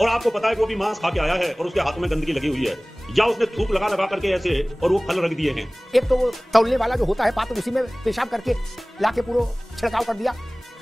और आपको पता है कि वो भी मांस खा के आया है और उसके हाथों में गंदगी लगी हुई है। या उसने थूक लगा लगा करके ऐसे और वो फल रख दिए हैं। एक तो वो तौलने वाला जो होता है पात्र उसी में पेशाब करके लाके पूरा छिड़काव कर दिया।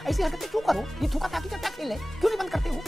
ऐसी हरकतें क्यों करो? ये थूका ताकि का क्या खेल है? क्यों नहीं बंद करते हो?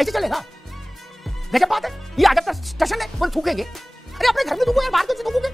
ऐसे चलेगा। गजब बात है। ये आदत स्टेशन है बोले थूकेंगे। अरे अपने घर में थूको यार बाहर कैसे थूकोगे।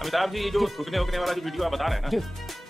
अमिताभ जी ये जो थूकने वूकने वाला जो वीडियो आप बता रहे हैं ना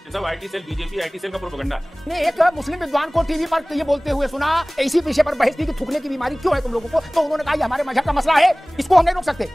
ये सब IT cell BJP IT cell का प्रोपेगेंडा है। ने एक मुस्लिम विद्वान को टीवी पर ये बोलते हुए सुना इसी विषय पर बहस थी कि थूकने की बीमारी क्यों है तुम लोगों को? तो उन्होंने कहा ये हमारे मज़हब का मसला है इसको हम नहीं रोक सकते।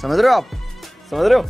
समझ रहे हो आप? समझ रहे हो?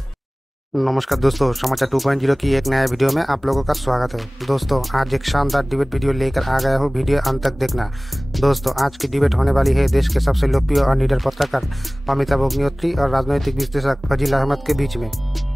नमस्कार दोस्तों समाचार 2.0 की एक नया वीडियो में आप लोगों का स्वागत है। दोस्तों आज एक शानदार डिबेट वीडियो लेकर आ गया हूँ वीडियो अंत तक देखना। दोस्तों आज की डिबेट होने वाली है देश के सबसे लोकप्रिय और निडर पत्रकार अमिताभ अग्निहोत्री और राजनीतिक विश्लेषक फजील अहमद के बीच में।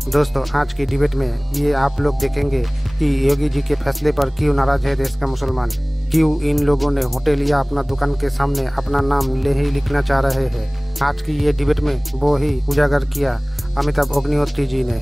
दोस्तों आज की डिबेट में ये आप लोग देखेंगे कि योगी जी के फैसले पर क्यों नाराज़ है देश का मुसलमान? क्यों इन लोगों ने होटल या अपना दुकान के सामने अपना नाम ले ही लिखना चाह रहे हैं? आज की ये डिबेट में वो ही उजागर किया अमिताभ अग्निहोत्री जी ने।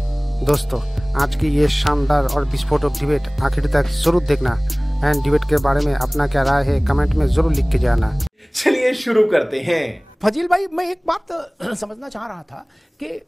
दोस्तों आज की ये शानदार और विस्फोटक डिबेट आखिर तक ज़रूर देखना। एंड डिबेट के बारे में अपना क्या राय है कमेंट में ज़रूर लिख के जाना। चलिए शुरू करते हैं। फजील भाई मैं एक बात समझना चाह रहा था कि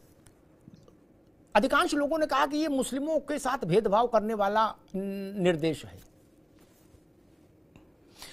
अधिकांश लोगों ने कहा कि ये मुस्लिमों के साथ भेदभाव करने वाला निर्देश है।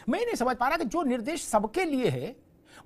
मैं नहीं समझ पा रहा कि जो निर्देश सबके लिए है,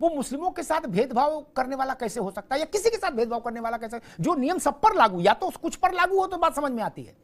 वो मुस्लिमों के साथ भेदभाव करने वाला कैसे हो सकता है, या किसी के साथ भेदभाव करने वाला कैसे? जो नियम सब पर लागू, या तो कुछ पर लागू हो तो बात समझ में आती है।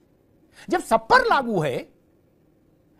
जब सब पर लागू है,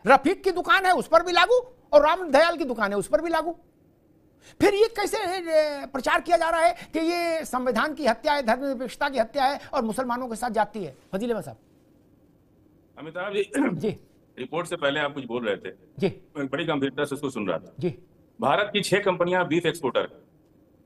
रफीक की दुकान है, उस पर भी लागू, और राम दयाल की दुकान है, उस पर भी लागू। फिर ये कैसे प्रचार किया जा रहा है कि ये संविधान की हत्या है धर्मनिरपेक्षता की हत्या है और मुसलमानों के साथ जाती है? फजील साहब अमिताभ जी। जी। रिपोर्ट से पहले आप कुछ बोल रहे थे। जी। मैं बड़ी गंभीरता से उसको सुन रहा था। जी। भारत की छह कंपनियाँ बीफ एक्सपोर्टर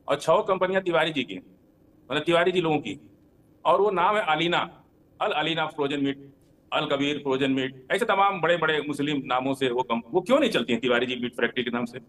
और छह कंपनियाँ तिवारी जी की मतलब तिवारी जी लोगों की। और वो नाम है Alina Al Alina frozen meat Al Kabir frozen meat ऐसे तमाम बड़े बड़े मुस्लिम नामों से वो कम वो क्यों नहीं चलती हैं तिवारी जी मीट फैक्ट्री के नाम से?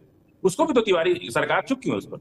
उसको भी तो तिवारी सरकार चुप क्यों है उस पर?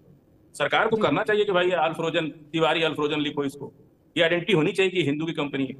सरकार को करना चाहिए कि भाई ये अल फ्रोजन तिवारी अल फ्रोजन लिखो इसको। ये आइडेंटिटी होनी चाहिए कि हिंदू की कंपनी है।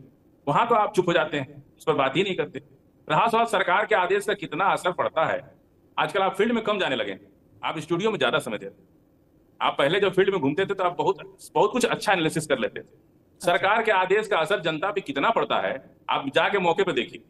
वहाँ तो आप चुप हो जाते हैं उस पर बात ही नहीं करते। रहा सवाल सरकार के आदेश का कितना असर पड़ता है? आजकल आप फ़ील्ड में कम जाने लगे आप स्टूडियो में ज़्यादा समय देते। आप पहले जब फ़ील्ड में घूमते थे तो आप बहुत बहुत कुछ अच्छा एनालिसिस कर लेते थे। सरकार के आदेश का असर जनता पे कितना पड़ता है? आप जाके मौके पे देखिए।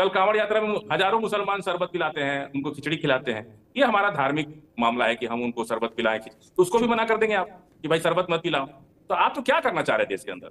कल कांवड़ यात्रा में हज़ारों मुसलमान शरबत पिलाते हैं, उनको खिचड़ी खिलाते हैं। ये हमारा धार्मिक मामला है कि हम उनको शरबत पिलाएँ तो उसको भी मना कर देंगे आप कि भाई शरबत मत पिलाओ। तो आप तो क्या करना चाह रहे हैं देश के अंदर?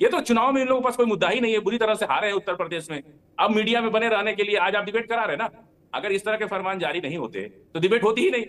ये तो चुनाव में इन लोगों के पास कोई मुद्दा ही नहीं है, बुरी तरह से हारे हैं उत्तर प्रदेश में। अब मीडिया में बने रहने के लिए आज आप डिबेट करा रहे ना? अगर इस तरह के फरमान जारी नहीं होते तो डिबेट होती ही नहीं।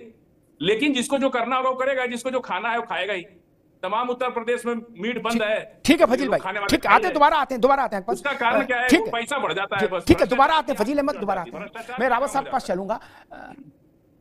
लेकिन जिसको जो करना होगा वो करेगा, जिसको जो खाना है वो खाएगा ही। तमाम उत्तर प्रदेश में मीट बंद है। ठीक है फजील भाई। ठीक आते है। दोबारा आते हैं दोबारा आते हैं। उसका कारण क्या है? ठीक पैसा बढ़ जाता है बस। ठीक है दोबारा आते हैं फजील अहमद दोबारा आते हैं। मैं रावत साहब के पास चलूँगा।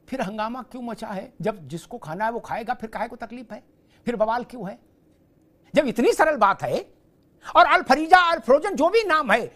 फिर हंगामा क्यों मचा है? जब जिसको खाना है वो खाएगा फिर काहे को तकलीफ़ है? फिर बवाल क्यों है? जब इतनी सरल बात है और अल फरीजा अल फ्रोजन जो भी नाम है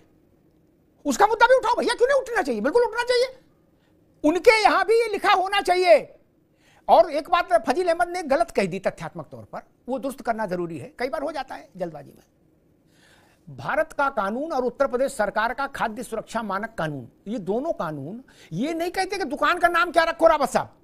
उसका मुद्दा भी उठाओ भैया क्यों नहीं उठना चाहिए? बिल्कुल उठना चाहिए। उनके यहाँ भी ये लिखा होना चाहिए और एक बात फजील अहमद ने गलत कह दी तथ्यात्मक तौर पर वो दुरुस्त करना ज़रूरी है। कई बार हो जाता है जल्दबाजी में। भारत का कानून और उत्तर प्रदेश सरकार का खाद्य सुरक्षा मानक कानून ये दोनों कानून ये नहीं कहते कि दुकान का नाम क्या रखो रावत साहब?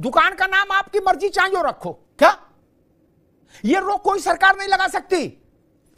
दुकान का नाम आपकी मर्ज़ी चाहे जो रखो। क्या? ये रोक कोई सरकार नहीं लगा सकती।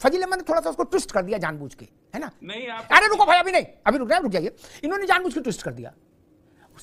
फजील अहमद ने थोड़ा सा उसको ट्विस्ट कर दिया जानबूझ के है ना? नहीं आप अरे रुको भाई अभी नहीं अभी रुक जाए रुक जाइए। इन्होंने जानबूझ के ट्विस्ट कर दिया।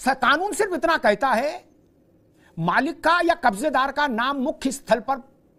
कानून सिर्फ़ इतना कहता है मालिक का या कब्जेदार का नाम मुख्य स्थल पर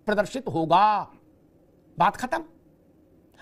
प्रदर्शित होगा। बात खत्म।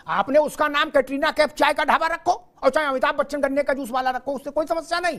आपने उसका नाम कैटरीना कैफ चाय का ढाबा रखो और चाहे अमिताभ बच्चन गन्ने का जूस वाला रखो, उससे कोई समस्या नहीं।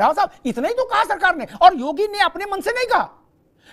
राव साहब, इतना ही तो कहा सरकार ने और योगी ने अपने मन से नहीं कहा।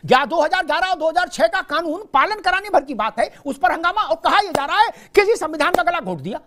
या 2011 और 2006 का कानून पालन कराने भर की बात है? उस पर हंगामा और कहा यह जा रहा है कि जी संविधान का गला घोट दिया।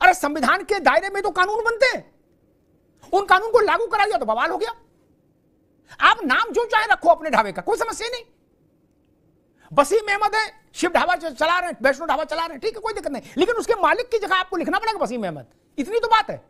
अरे संविधान के दायरे में तो कानून बनते हैं। उन कानून को लागू करा दिया तो बवाल हो गया। आप नाम जो चाहे रखो अपने ढाबे का कोई समस्या नहीं। वसीम अहमद है शिव ढाबा चला रहे हैं वैष्णो ढाबा चला रहे हैं ठीक है कोई दिक्कत नहीं। लेकिन उसके मालिक की जगह आपको लिखना पड़ेगा वसीम अहमद। इतनी तो बात है।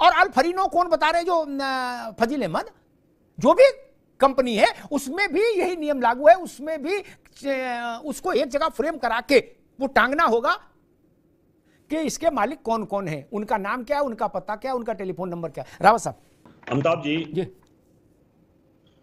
और अल फरीनो कौन बता रहे जो फजील अहमद? जो भी कंपनी है उसमें भी यही नियम लागू है उसमें भी उसको एक जगह फ्रेम करा के वो टांगना होगा कि इसके मालिक कौन कौन है उनका नाम क्या है उनका पता क्या है उनका टेलीफोन नंबर क्या है। रावत साहब। अमिताभ जी जी।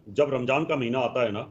जब रमज़ान का महीना आता है ना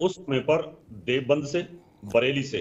उस समय पर देवबंद से बरेली से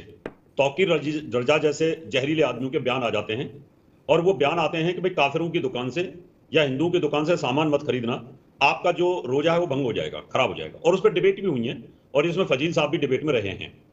तौकीर रजी- जैसे जहरीले आदमियों के बयान आ जाते हैं। और वो बयान आते हैं कि भाई काफिरों की दुकान से या हिंदुओं की दुकान से सामान मत खरीदना आपका जो रोजा है वो भंग हो जाएगा खराब हो जाएगा। और उस पर डिबेट भी हुई है और इसमें फजील साहब भी डिबेट में रहे हैं।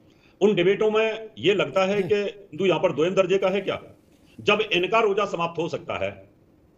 उन डिबेटों में ये लगता है कि हिंदू यहाँ पर दोयम दर्जे का है क्या? जब इनका रोजा समाप्त हो सकता है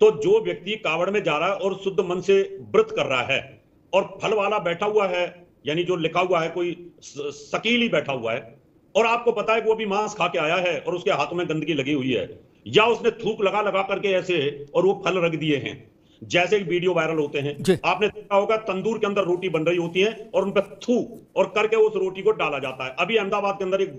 तो जो व्यक्ति कावड़ में जा रहा है और शुद्ध मन से व्रत कर रहा है और फल वाला बैठा हुआ है, यानी जो लिखा हुआ है, कोई सकील ही बैठा हुआ है, और आपको पता है कि वो भी मांस खा के आया है और उसके हाथों में गंदगी लगी हुई है, या उसने थूक लगा लगा करके ऐसे और वो फल रख दिए हैं। जैसे कि वीडियो वायरल होते हैं आपने देखा होगा तंदूर के अंदर रोटी बन रही होती है और उन पर थू और करके उस रोटी को डाला जाता है। अभी अहमदाबाद के अंदर एक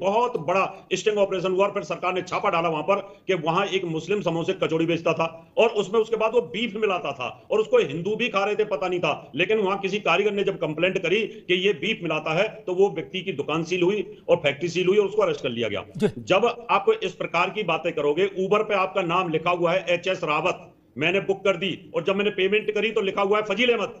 बहुत बड़ा स्टिंग ऑपरेशन हुआ और फिर सरकार ने छापा डाला वहाँ पर कि वहाँ एक मुस्लिम समोसे कचौड़ी बेचता था और उसमें उसके बाद वो बीफ मिलाता था और उसको हिंदू भी खा रहे थे पता नहीं था। लेकिन वहाँ किसी कारीगर ने जब कंप्लेंट करी कि ये बीफ मिलाता है तो वो व्यक्ति की दुकान सील हुई और फैक्ट्री सील हुई और उसको अरेस्ट कर लिया गया। जब आप इस प्रकार की बातें करोगे ऊबर पे आपका नाम लिखा हुआ है एच एस रावत। मैंने बुक कर दी और जब मैंने पेमेंट करी तो लिखा हुआ है फजील अहमद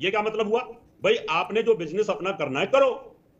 ये क्या मतलब हुआ? भाई आपने जो बिज़नेस अपना करना है करो।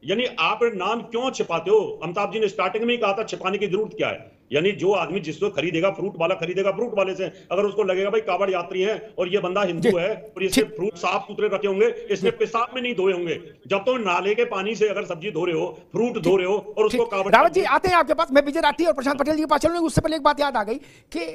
यानी आप नाम क्यों छिपाते हो? अमिताभ जी ने स्टार्टिंग में ही कहा था छिपाने की ज़रूरत क्या है? यानी जो आदमी जिसको खरीदेगा फ्रूट वाला खरीदेगा फ्रूट वाले से अगर उसको लगेगा भाई कावड़ यात्री है और ये बंदा हिंदू है और इसने फ्रूट साफ़ सुथरे रखे होंगे इसने पेशाब में नहीं धोए होंगे। जब तुम तो नाले के पानी से अगर सब्ज़ी धो रहे हो फ्रूट धो रहे हो और उसको कावड़ रावत जी आते हैं आपके पास। मैं विजय राठी और प्रशांत पटेल जी के पास चलूँगा उससे पहले एक बात याद आ गई कि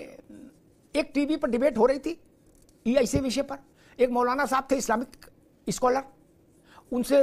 एक टीवी पर डिबेट हो रही थी ई ऐसे विषय पर। एक मौलाना साहब थे, इस्लामिक स्कॉलर। उनसे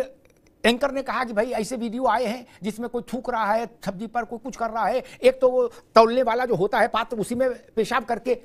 एंकर ने कहा कि भाई, ऐसे वीडियो आए हैं जिसमें कोई थूक रहा है, सब्ज़ी पर कोई कुछ कर रहा है। एक तो वो तौलने वाला जो होता है पात्र, उसी में पेशाब करके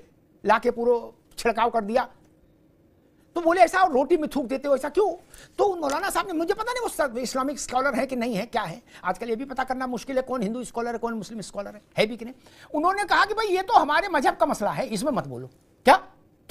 ला के पूरा छिड़काव कर दिया। तो बोले, ऐसा रोटी में थूक देते हो, ऐसा क्यों? तो मौलाना साहब ने, मुझे पता नहीं वो इस्लामिक स्कॉलर है कि नहीं है, क्या है? आजकल ये भी पता करना मुश्किल है, कौन हिंदू स्कॉलर है, कौन मुस्लिम स्कॉलर है है भी कि नहीं? उन्होंने कहा कि भाई, ये तो हमारे मज़हब का मसला है, इसमें मत बोलो। क्या?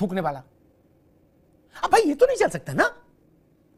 थूकने वाला? अब भाई, ये तो नहीं चल सकता ना।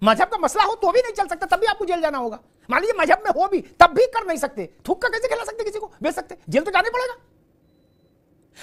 मज़हब का मसला हो तो भी नहीं चल सकता, तब भी आपको जेल जाना होगा। मान लीजिए मज़हब में हो भी, तब भी कर नहीं सकते। थूक का कैसे खिला सकते किसी को? बेच सकते। जेल तो जाने पड़ेगा।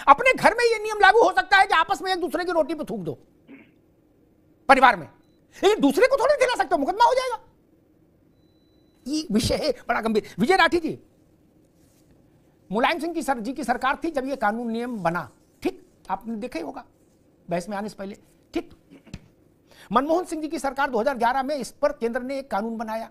अपने घर में ये नियम लागू हो सकता है कि आपस में एक दूसरे की रोटी पे थूक दो। परिवार में। लेकिन दूसरे को थोड़ी दिला सकते हो, मुकदमा हो जाएगा। ये विषय है, बड़ा गंभीर। विजय राठी जी, मुलायम सिंह की सर, जी की सरकार थी जब ये कानून नियम बना। ठीक, आपने देखा ही होगा, बहस में आने से पहले। ठीक, मनमोहन सिंह जी की सरकार 2011 में इस पर केंद्र ने एक कानून बनाया।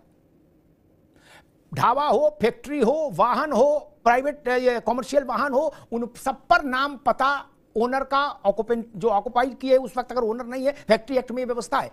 ढाबा हो फैक्ट्री हो, वाहन हो प्राइवेट कॉमर्शियल वाहन हो, उन सब पर नाम पता ओनर का ऑक्यूपेंट जो ऑक्युपाई किए उस वक्त अगर ओनर नहीं है फैक्ट्री एक्ट में व्यवस्था है।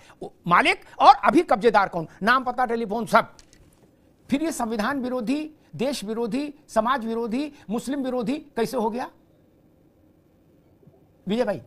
मालिक और अभी कब्जेदार कौन? नाम पता टेलीफोन सब। फिर ये संविधान विरोधी देश विरोधी समाज विरोधी मुस्लिम विरोधी कैसे हो गया? विजय भाई।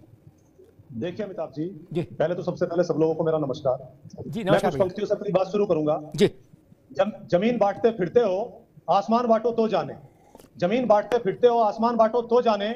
देखिए अमिताभ जी जी। पहले तो सबसे पहले सब लोगों को मेरा नमस्कार। जी नमस्कार भैया। पंक्तियों से अपनी बात शुरू करूँगा। जी। जम, ज़मीन बांटते फिरते हो आसमान बांटो तो जाने। ज़मीन बांटते फिरते हो आसमान बांटो तो जाने।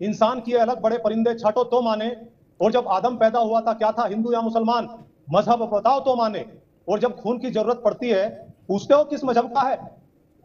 इंसान किए अलग बड़े परिंदे छाटो तो माने और जब आदम पैदा हुआ था क्या था? हिंदू या मुसलमान? मज़हब बताओ तो माने। और जब खून की ज़रूरत पड़ती है पूछते हो किस मज़हब का है?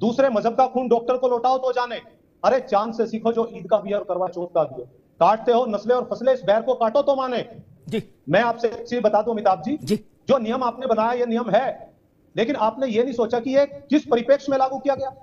दूसरे मज़हब का खून डॉक्टर को लौटाओ तो जाने। अरे चाँद से सीखो जो ईद का भी है और करवा चौथ का भी है। काटते हो नस्ले और फसले इस बैर को काटो तो माने। जी। मैं आपसे एक चीज़ बता दू अमिताभ जी। जी। जो नियम आपने बनाया ये नियम है। लेकिन आपने ये नहीं सोचा कि ये किस परिपेक्ष में लागू किया गया?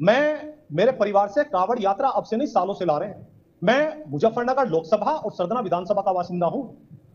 मैं मेरे परिवार से कावड़ यात्रा अब से नहीं सालों से ला रहे हैं। मैं मुजफ्फरनगर लोकसभा और सरदना विधानसभा का बासिंदा हूँ।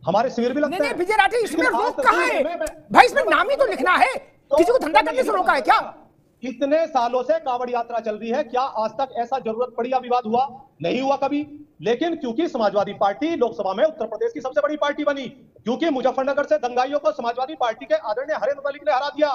हमारे शिविर भी लगते नहीं हैं। विजय राठी इसमें रोक कहाँ है? भाई इसमें नाम ही तो लिखना है। तो किसी को धंधा करने से रोका है क्या? इतने सालों से कावड़ यात्रा चल रही है। क्या आज तक ऐसा ज़रूरत पड़ी या विवाद हुआ? नहीं हुआ कभी। लेकिन क्योंकि समाजवादी पार्टी लोकसभा में उत्तर प्रदेश की सबसे बड़ी पार्टी बनी क्योंकि मुजफ्फरनगर से दंगाइयों को समाजवादी पार्टी के आदरणीय हरेंद्र मलिक ने हरा दिया।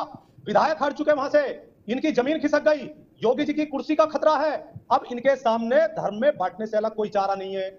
विधायक हार चुके वहाँ से। इनकी ज़मीन खिसक गई। योगी जी की कुर्सी का खतरा है। अब इनके सामने धर्म में बांटने से अलग कोई चारा नहीं है।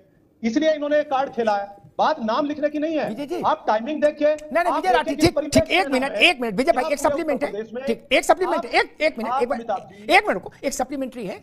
इसलिए इन्होंने कार्ड खेला है। बात नाम लिखने की नहीं विजय जी। है आप टाइमिंग देखिए। नहीं नहीं विजय राठी ठीक ठीक एक मिनट एक मिनट विजय भाई एक सप्लीमेंट है। ठीक एक सप्लीमेंट एक एक मिनट एक मिनट एक मिनट को एक सप्लीमेंट्री है।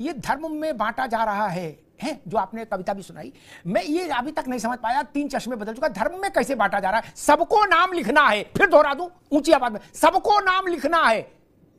ये धर्म में बांटा जा रहा है हैं जो आपने कविता भी सुनाई। मैं ये अभी तक नहीं समझ पाया तीन चश्मे बदल चुका धर्म में कैसे बांटा जा रहा है? सबको नाम लिखना है फिर दोहरा दूँ ऊँची आवाज़ में। सबको नाम लिखना है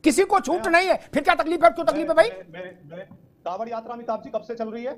किसी को छूट नहीं है। फिर क्या तकलीफ़ है? क्यों तकलीफ़ है भाई? कांवड़ यात्रा अमिताभ जी कब से चल रही है?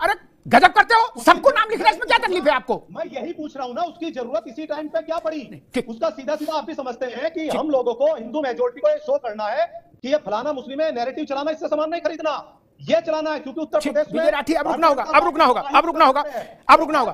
अरे गजब करते हो। सबको नाम लिख लिखना है, इसमें क्या तकलीफ़ है आपको? मैं यही पूछ रहा हूँ ना उसकी ज़रूरत इसी टाइम पे क्या पड़ी? उसका सीधा सीधा आप भी समझते हैं कि हम लोगों को हिंदू मेजोरिटी को ये शो करना है कि ये फलाना मुस्लिम है नैरेटिव चलाना इससे सामान नहीं खरीदना। ये चलाना है क्योंकि उत्तर प्रदेश में विजय राठी अब रुकना होगा अब रुकना होगा अब रुकना होगा अब रुकना होगा।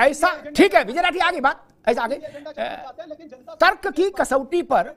ऐसा ठीक है विजय राठी आगे बात ऐसा आगे। तर्क की कसौटी पर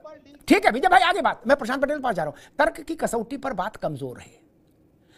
ठीक है विजय भाई आगे बात मैं प्रशांत पटेल पास जा रहा हूँ। तर्क की कसौटी पर बात कमज़ोर है।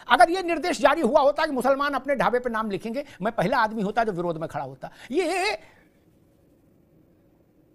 अगर यह निर्देश जारी हुआ होता कि मुसलमान अपने ढाबे पे नाम लिखेंगे मैं पहला आदमी होता जो विरोध में खड़ा होता। ये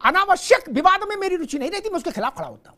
अनावश्यक विवाद में मेरी रुचि नहीं रहती मैं उसके खिलाफ खड़ा होता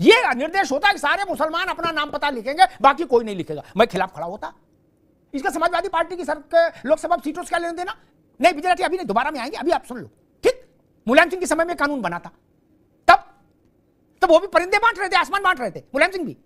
ये निर्देश होता कि सारे मुसलमान अपना नाम पता लिखेंगे, बाकी कोई नहीं लिखेगा। मैं खिलाफ खड़ा होता। इसका समाजवादी पार्टी की लोकसभा सीटों से क्या लेने देना? नहीं विजय अभी नहीं, दोबारा में आएँगे, अभी आप सुन लो। ठीक? मुलायम सिंह के समय में कानून बना था। तब? तब वो भी परिंदे बांट रहे थे, आसमान बांट रहे थे, मुलायम सिंह भी।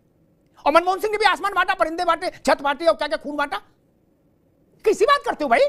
और मनमोहन सिंह ने भी आसमान बांटा, परिंदे बांटे, छत बांटे और क्या क्या खून बांटा। किसी बात करते हो भाई?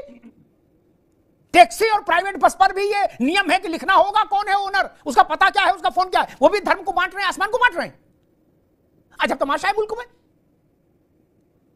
टैक्सी और प्राइवेट बस पर भी ये नियम है कि लिखना होगा कौन है ओनर? उसका पता क्या है, उसका फ़ोन क्या है? वो भी धर्म को बांट रहे हैं, आसमान को बांट रहे हैं। अजब तमाशा है मुल्क में।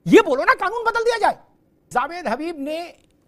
ये बोलो ना, कानून बदल दिया जाए। जावेद हबीब ने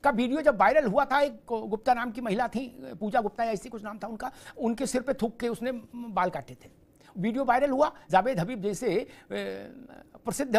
का वीडियो जब वायरल हुआ था, एक गुप्ता नाम की महिला थी, पूजा गुप्ता या ऐसी कुछ नाम था उनका, उनके सिर पे थूक के उसने बाल काटे थे। वीडियो वायरल हुआ, जावेद हबीब जैसे प्रसिद्ध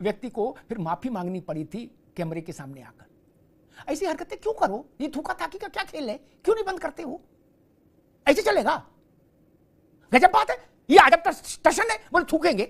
व्यक्ति को फिर माफ़ी मांगनी पड़ी थी कैमरे के सामने आकर। ऐसी हरकतें क्यों करो? ये थूका थाकी का क्या खेल है? क्यों नहीं बंद करते हो? ऐसे चलेगा। गजब बात है। ये अजब टस- टशन है। बोले थूकेंगे।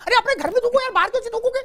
अरे अपने घर में थूको यार बाहर कैसे थूकोगे?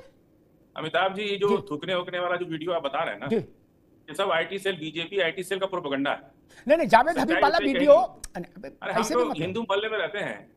अमिताभ जी ये जो थूकने वूकने वाला जो वीडियो आप बता रहे हैं ना ये सब IT cell BJP IT cell का प्रोपगंडा है। नहीं नहीं जावेद हबीब वाला वीडियो ऐसे भी तो हिंदू मोहल्ले में रहते हैं।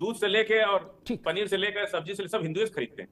दूध से लेके और पनीर से लेकर सब्ज़ी से सब हिंदू खरीदते हैं।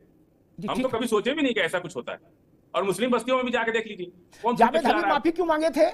हम तो कभी सोचे भी नहीं कि ऐसा कुछ होता है। और मुस्लिम बस्तियों में भी जाके देख लीजिए। कौन सी जावेद हबीब माफ़ी क्यों मांगे थे?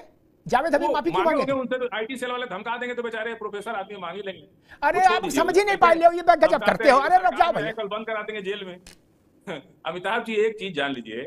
जावेद हबीब माफ़ी क्यों मांगे उनसे तो आईटी सेल वाले धमका देंगे तो बेचारे प्रोफेसर आदमी मांग लेंगे। अरे आप समझ ही नहीं पा रहे हो, ये बात गजब करते हो। अरे रुक जाओ भैया। कल बंद करा देंगे जेल में। अमिताभ जी एक चीज़ जान लीजिए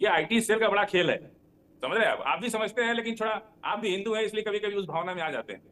ये आईटी सेल का बड़ा खेल है। समझ रहे हैं? आप आप भी समझते हैं लेकिन थोड़ा आप भी हिंदू हैं इसलिए कभी कभी उस भावना में आ जाते हैं।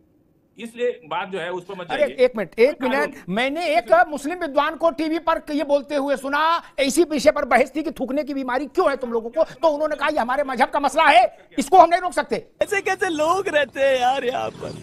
इसलिए बात जो है उस पर मत अरे एक मिनट एक मिनट। मैंने एक मुस्लिम विद्वान को टीवी पर ये बोलते हुए सुना इसी विषय पर बहस थी कि थूकने की बीमारी क्यों है तुम लोगों को? तो उन्होंने कहा ये हमारे मज़हब का मसला है इसको हम नहीं रोक सकते। ऐसे कैसे लोग रहते हैं यार यहाँ पर?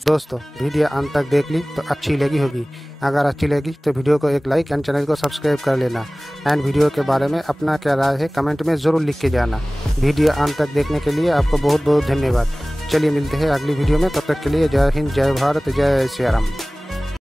दोस्तों वीडियो अंत तक देख ली तो अच्छी लगी होगी। अगर अच्छी लगी तो वीडियो को एक लाइक एंड चैनल को सब्सक्राइब कर लेना। एंड वीडियो के बारे में अपना क्या राय है कमेंट में ज़रूर लिख के जाना। वीडियो अंत तक देखने के लिए आपको बहुत बहुत धन्यवाद। चलिए मिलते हैं अगली वीडियो में, तब तक के लिए जय हिंद, जय भारत, जय श्री राम।